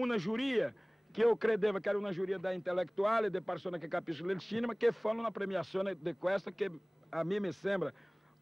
una giuria che io credevo che era una giuria da intellettuali, di persone che capiscono il cinema, che fanno una premiazione di questa che a mim me sembra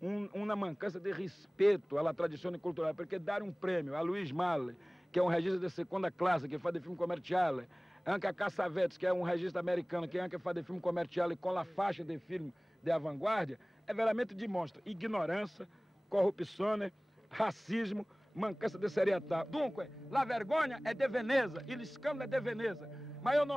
um, uma mancança de respeito à tradição cultural, porque dar um prêmio a Luiz Malle, que é um registro de segunda classe, que faz de filme comercial, Anca Cassavetes, que é um registro americano, que Anca faz de filme comercial e com a faixa de filme de vanguardia, é veramente demonstra ignorância, corrupção, racismo, mancança de serietà. Dunque, la vergonha é de Veneza, il scandalo é de Veneza. Mas eu não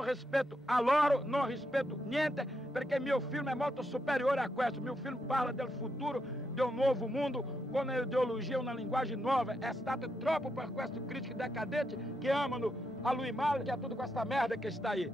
respeito a loro, não respeito niente, porque meu filme é muito superior a questo. Meu filme fala do futuro, de um novo mundo, com uma ideologia, uma linguagem nova. É stato troppo per questo crítico decadente que ama a Luiz Mal, que é tudo com essa merda que está aí.